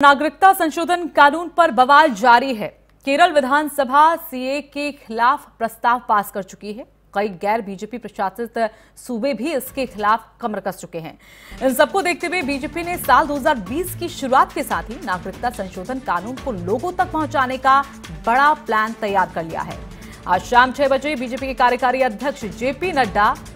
नागरिकता संशोधन कानून पर बवाल जारी है। केरल विधानसभा सीए के खिलाफ प्रस्ताव पास कर चुकी है। कई गैर बीजेपी प्रशासित सूबे भी इसके खिलाफ कमर कस चुके हैं। इन सबको देखते हुए बीजेपी ने साल 2020 की शुरुआत के साथ ही नागरिकता संशोधन कानून को लोगों तक पहुँचाने का बड़ा प्लान तैयार कर लिया है। आज शाम छह बजे बीजेपी के कार्यकारी अध्यक्ष जेपी नड्डा,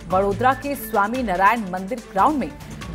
वडोदरा के स्वामी नारायण मंदिर ग्राउंड में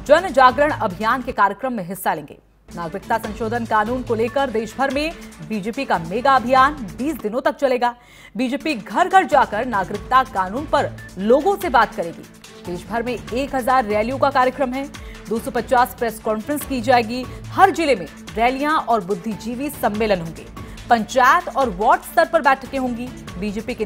जन जागरण अभियान के कार्यक्रम में हिस्सा लेंगे। नागरिकता संशोधन कानून को लेकर देश भर में बीजेपी का मेगा अभियान 20 दिनों तक चलेगा। बीजेपी घर घर जाकर नागरिकता कानून पर लोगों से बात करेगी। देश भर में 1000 रैलियों का कार्यक्रम है। 250 प्रेस कॉन्फ्रेंस की जाएगी। हर ज़िले में रैलियाँ और बुद्धिजीवी सम्मेलन होंगे। पंचायत और वार्ड स्तर पर बैठकें होंगी। बीजेपी के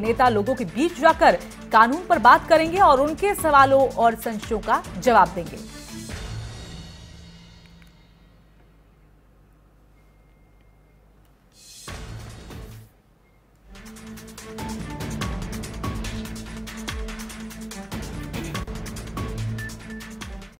नेता लोगों के बीच जाकर कानून पर बात करेंगे और उनके सवालों और संशयों का जवाब देंगे।